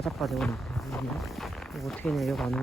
바닷가 되버렸다 이거 어떻게 내려가노?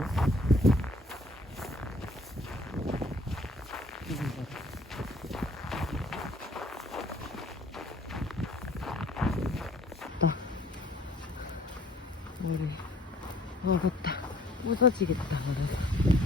나 오늘 먹었다. 부서지겠다 오늘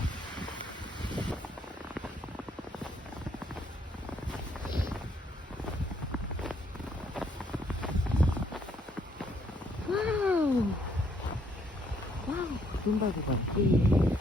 와우 눈 밟고 갈게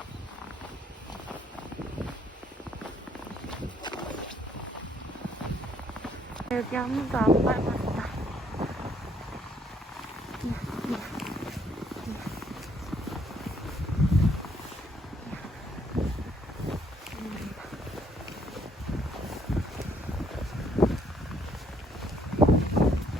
여기 아무도 안 밟았다.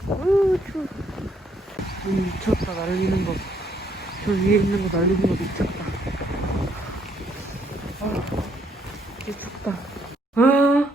우 추워 눈 미쳤다. 날리는 거. 저 위에 있는 거 날리는 거 미쳤다. 아, 미쳤다. 아,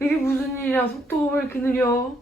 이게 무슨 일이야? 속도가 왜 이렇게 느려?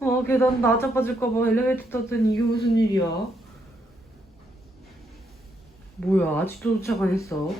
어, 계단 나자빠질까봐 엘리베이터 탔더니 이게 무슨 일이야? 뭐야, 아직도 도착 안 했어?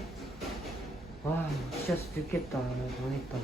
와, 진짜 늦겠다. 망했다.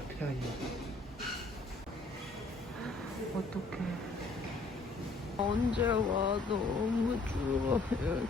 언제 와? 너무 추워요.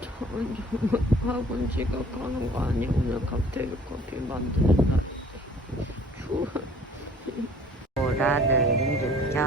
저 학원 지각하는 거 아니야? 오늘 칵테일 커피 만든다. 추워. 보라는 느껴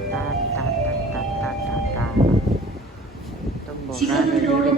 따따따따따따따따따 지금으로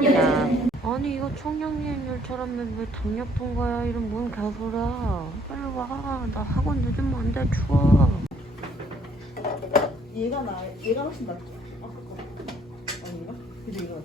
아니 이거 청량리엔 열차라면 왜 당력통과야 이런 뭔 개소리야 빨리 와나 학원 늦으면 안돼 추워 얘가 나 얘가 훨씬 낫죠. 아까 거 아닌가? 근데 이거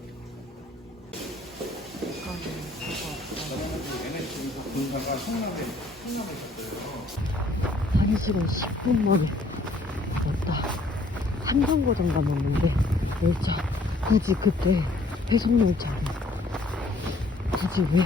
한 시간 10분 만에 왔다. 한정거장 남았는데 열차 굳이 그때 회송열차를 굳이 왜?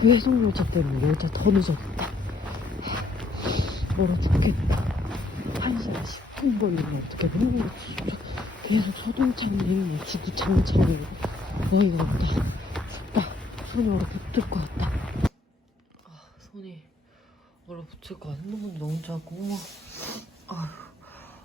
그 회송열차 때문에 열차 더 늦었다. 멀어 죽겠다. 10분 걸리면 어떻게 보는 거지? 계속 소동창님, 지구창창님 어이가 없다. 춥다. 손이 얼어 붙을 것 같다. 아, 손이 얼어붙을 것 같아. 너무 너무 자고. 아휴,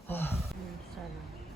아. 음, 비싸요.